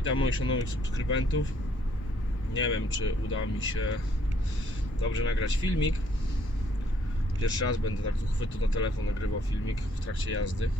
Witam moich szanownych subskrybentów. Nie wiem, czy uda mi się dobrze nagrać filmik. Pierwszy raz będę tak z uchwytu na telefon nagrywał filmik w trakcie jazdy.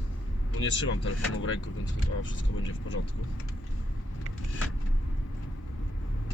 Bo nie trzymam telefonu w ręku, więc chyba wszystko będzie w porządku.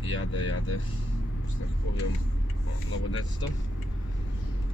Jadę, jadę. Że tak powiem, o, nowe netto.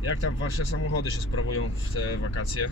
Jak tam wasze samochody się sprawują w te wakacje?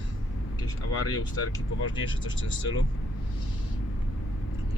Jakieś awarie, usterki poważniejsze, coś w tym stylu?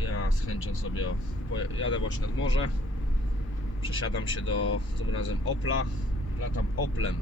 Ja z chęcią sobie jadę właśnie nad morze. Przesiadam się do tym razem Opla. Latam Oplem.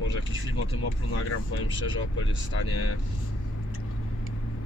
Może jakiś film o tym Oplu nagram. Powiem szczerze, Opel jest w stanie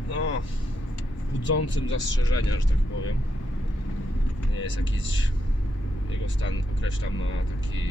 no budzącym zastrzeżenia, że tak powiem. Nie jest jakiś jego stan określam na taki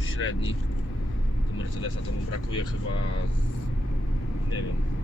średni. Do Mercedesa to mu brakuje chyba nie wiem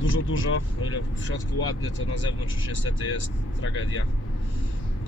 dużo, dużo. O ile w środku ładny, to na zewnątrz już niestety jest tragedia.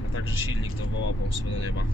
A także silnik to woła pomstwo do nieba.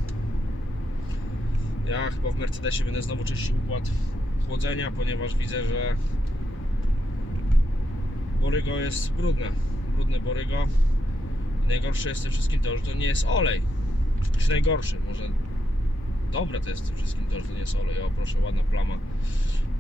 Ja chyba w Mercedesie będę znowu czyścił układ chłodzenia, ponieważ widzę, że borygo jest brudne. Brudne borygo. I najgorsze jest w tym wszystkim to, że to nie jest olej. Czy najgorszy, może dobre to jest w tym wszystkim to, że to nie jest olej. O proszę, ładna plama.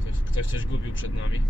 Ktoś, ktoś coś gubił przed nami.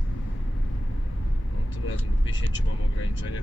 Tym razem do 50 mam ograniczenie.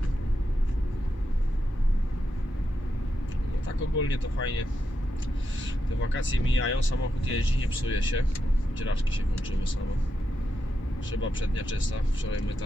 No tak ogólnie to fajnie. Te wakacje mijają, samochód jeździ, nie psuje się. Wycieraczki się włączyły samo. Szyba przednia czysta, wczoraj myta.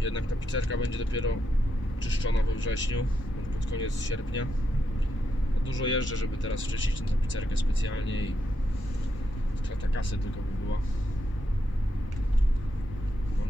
Jednak ta pizzerka będzie dopiero czyszczona we wrześniu, pod koniec sierpnia. No dużo jeżdżę, żeby teraz wczyścić tę pizzerkę specjalnie i strata kasy tylko by była.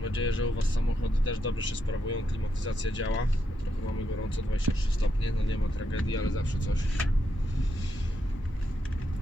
Mam nadzieję, że u Was samochody też dobrze się sprawują, klimatyzacja działa. Trochę mamy gorąco, 23 stopnie, no nie ma tragedii, ale zawsze coś.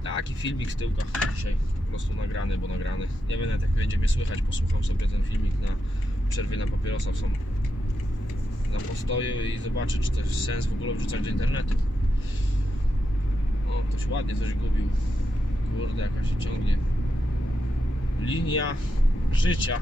Taki filmik z tyłka dzisiaj po prostu nagrany, bo nagrany. Nie wiem nawet jak będzie mnie słychać, posłucham sobie ten filmik na przerwie na papierosa w sam na postoju i zobaczę czy to jest sens w ogóle wrzucać do internetu. O, ktoś ładnie coś gubił. Kurde, jakaś się ciągnie. Linia życia.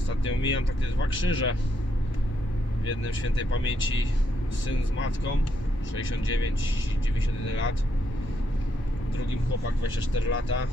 Ostatnio mijam takie dwa krzyże. W jednym świętej pamięci syn z matką, 69 i 91 lat. W drugim chłopak 24 lata.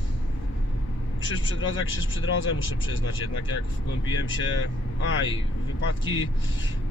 Krzyż przy drodze, krzyż przy drodze, muszę przyznać. Jednak jak wgłębiłem się. A i wypadki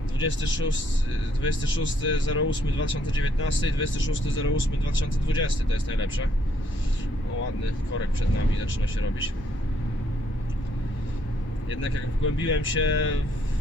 26 26 08 2019 i 26 08 2020 to jest najlepsze. O, ładny korek przed nami zaczyna się robić. Jednak jak wgłębiłem się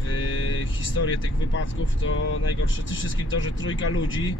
w y, historię tych wypadków, to najgorsze w tym wszystkim to, że trójka ludzi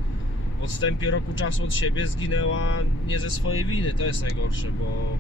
w odstępie roku czasu od siebie zginęła nie ze swojej winy. To jest najgorsze, bo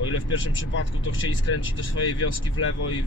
o ile w pierwszym przypadku to chcieli skręcić do swojej wioski w lewo i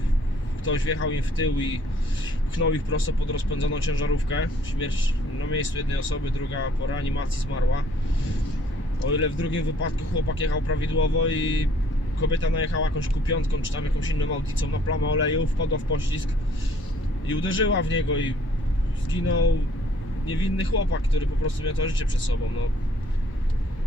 ktoś wjechał im w tył i pchnął ich prosto pod rozpędzoną ciężarówkę. Śmierć na miejscu jednej osoby, druga po reanimacji zmarła. O ile w drugim wypadku chłopak jechał prawidłowo i kobieta najechała jakąś kupiątką czy tam jakąś inną audicą na plamę oleju, wpadła w poślizg i uderzyła w niego i zginął niewinny chłopak, który po prostu miał to życie przed sobą. No.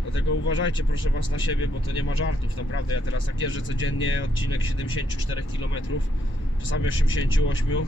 Dlatego uważajcie proszę Was na siebie, bo to nie ma żartów, naprawdę. Ja teraz tak jeżdżę codziennie odcinek 74 km, czasami 88. No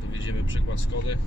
tu widzimy przykład Skody.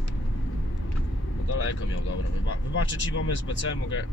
No daleko miał, dobra. Wyba wybaczę Ci, mamy SBC, mogę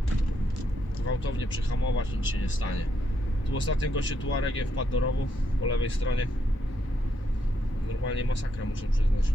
gwałtownie przyhamować, nic się nie stanie. Tu ostatnio gościu Tuaregiem wpadł do rowu po lewej stronie. Normalnie masakra, muszę przyznać.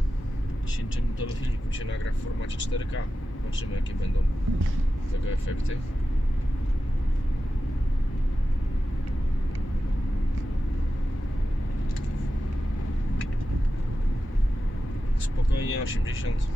10-minutowy filmik mi się nagra w formacie 4K. Zobaczymy jakie będą tego efekty. Spokojnie 80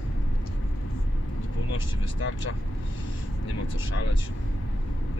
do pełności wystarcza. Nie ma co szaleć.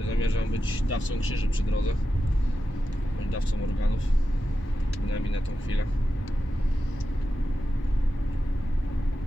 Nie zamierzam być dawcą krzyży przy drodze. Bądź dawcą organów. Przynajmniej na tą chwilę.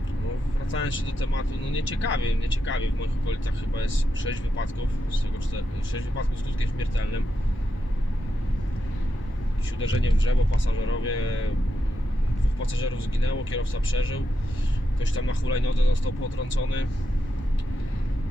No, wracając się do tematu, no nieciekawie, nieciekawie. W moich okolicach chyba jest 6 wypadków, z tego 4, 6 wypadków z skutkiem śmiertelnym. Jakieś uderzenie w drzewo, pasażerowie, dwóch pasażerów zginęło, kierowca przeżył. Ktoś tam na hulajnodze został potrącony.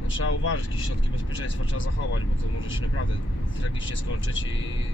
Trzeba uważać, jakieś środki bezpieczeństwa trzeba zachować, bo to może się naprawdę tragicznie skończyć i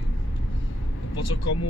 no, po co komu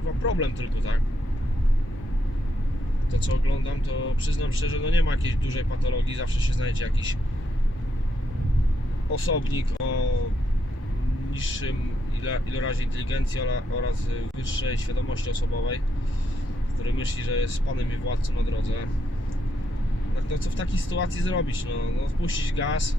chyba problem tylko, tak? To co oglądam, to przyznam szczerze, no nie ma jakiejś dużej patologii, zawsze się znajdzie jakiś osobnik o niższym ilo- ilorazie inteligencji oraz wyższej świadomości osobowej, który myśli, że jest panem i władcą na drodze. No, co w takiej sytuacji zrobić? No, no spuścić gaz.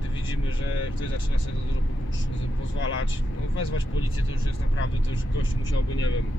Gdy widzimy, że ktoś zaczyna sobie dużo po- pozwalać, no wezwać policję to już jest naprawdę, to już gość musiałby, nie wiem,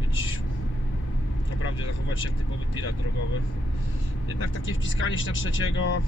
być naprawdę zachować się jak typowy pirat drogowy. Jednak takie wciskanie się na trzeciego,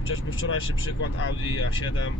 chociażby wczorajszy przykład Audi A7,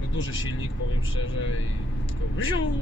no duży silnik, powiem szczerze, i tylko wziu,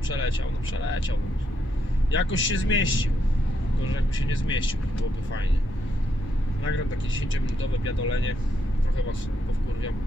przeleciał, no przeleciał. Jakoś się zmieścił, tylko że jakby się nie zmieścił, to byłoby fajnie. Nagram takie 10-minutowe biadolenie, trochę was powkurwiam.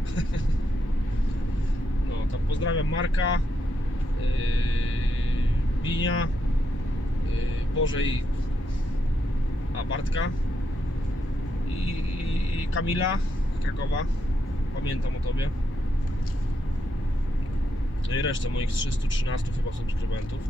No, tam pozdrawiam Marka, yy, Binia, yy, Bożej, a Bartka i, i, i Kamila z Krakowa. Pamiętam o tobie. No i resztę moich 313 chyba subskrybentów.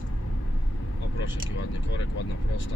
Proszę, jaki ładny korek, ładna prosta.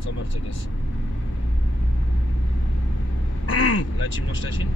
Co Mercedes? Lecim na Szczecin?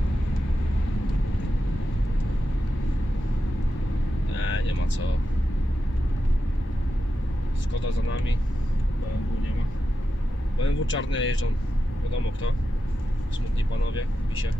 Nie, nie ma co. Skoda za nami. BMW nie ma. BMW czarne jeżdżą. Wiadomo kto. Smutni panowie, pisie.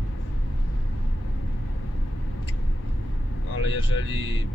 Ale jeżeli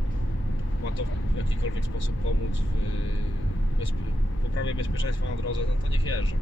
ma to w jakikolwiek sposób pomóc w bezpie- poprawie bezpieczeństwa na drodze, no to niech jeżdżą.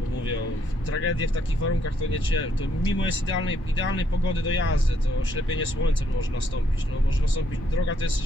Bo mówię, tragedie w takich warunkach to nie to mimo jest idealnej, idealnej pogody do jazdy, to oślepienie słońcem może nastąpić. No może nastąpić, droga to jest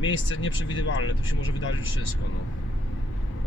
miejsce nieprzewidywalne, tu się może wydarzyć wszystko. No.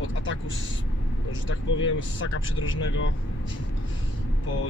Od ataku, z, że tak powiem, z saka przydrożnego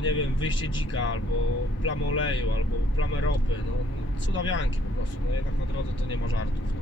nie wiem, wyjście dzika, albo plamę oleju, albo plamę ropy, no, no cudawianki po prostu, no jednak na drodze to nie ma żartów. No.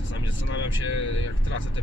Czasami zastanawiam się, jak tracę te,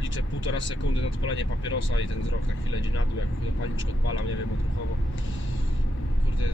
liczę półtora sekundy na odpalenie papierosa i ten wzrok na chwilę idzie na dół, jak paliczkę odpalam, nie wiem, odruchowo. Kurde,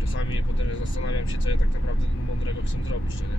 czasami potem zastanawiam się, co ja tak naprawdę mądrego chcę zrobić, czy nie?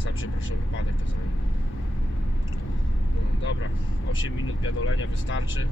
Sam się proszę o wypadek czasami. Dobra, 8 minut biadolenia wystarczy.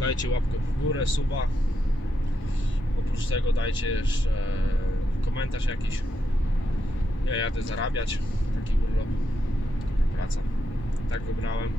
Dajcie łapkę w górę, suba. Oprócz tego dajcie jeszcze komentarz jakiś. Ja jadę zarabiać. Taki urlop, taka praca. Tak wybrałem.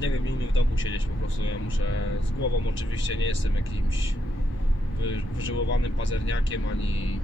Nie wiem, umiem w domu siedzieć po prostu. Ja muszę z głową oczywiście nie jestem jakimś wy, wyżyłowanym pazerniakiem ani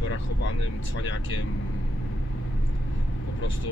wyrachowanym cwaniakiem prostu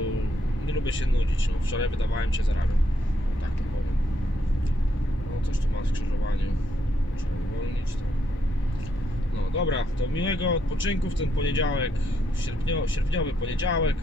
nie lubię się nudzić. No, wczoraj wydawałem się zarabiam. Tak to powiem. No coś tu ma w skrzyżowaniu. Muszę uwolnić to. No dobra, to miłego odpoczynku w ten poniedziałek, sierpnio, sierpniowy poniedziałek.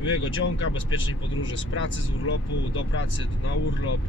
Miłego dzionka, bezpiecznej podróży z pracy, z urlopu, do pracy, na urlop.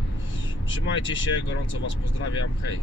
Trzymajcie się, gorąco Was pozdrawiam. Hej.